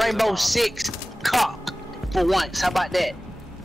Rainbow Six cock for once. How about that?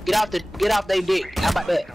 Get off the get off they dick. How about that?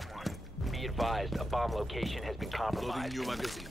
Be advised, a bomb location has been Loading compromised. new magazine.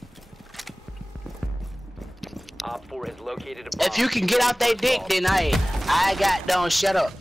OpFor has located a bomb. If you can get off they dick, then I I got don't shut up.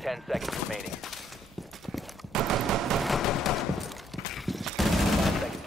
Ten seconds remaining. Seconds.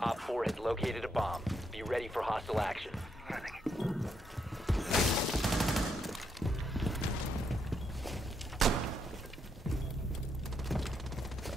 OpFor has located a bomb. Be ready for hostile action.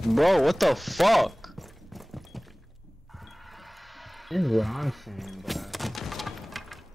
Bro, what the fuck? This is what I'm saying, bro.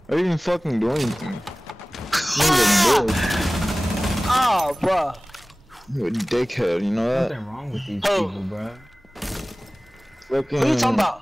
Are you even fucking doing anything? You're. Oh, bro. You're a dickhead, you know that? Something wrong with these Oh. people, bro. Fucking. Who you talking about?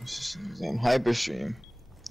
What's his name? Hyperstream.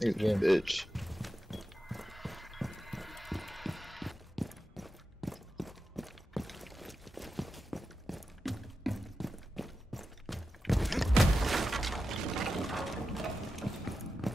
He's a Yeah. bitch.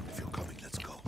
If you're coming, let's go.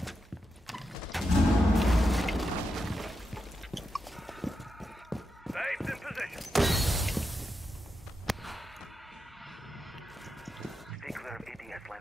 Stay clear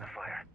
of fire.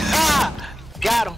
Ha! Got him.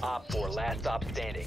OpFor, last stop standing.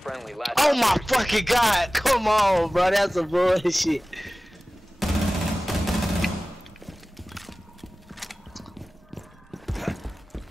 Friendly, last Oh my fucking god. Come on, bro. That's some bullshit.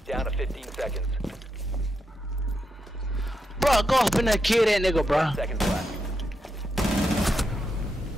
Down to 15 seconds. Bro, go up in there, kill that nigga, bro. 10 seconds left.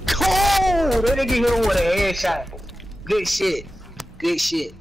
Cool! That nigga hit him with a headshot. Good shit. Good shit.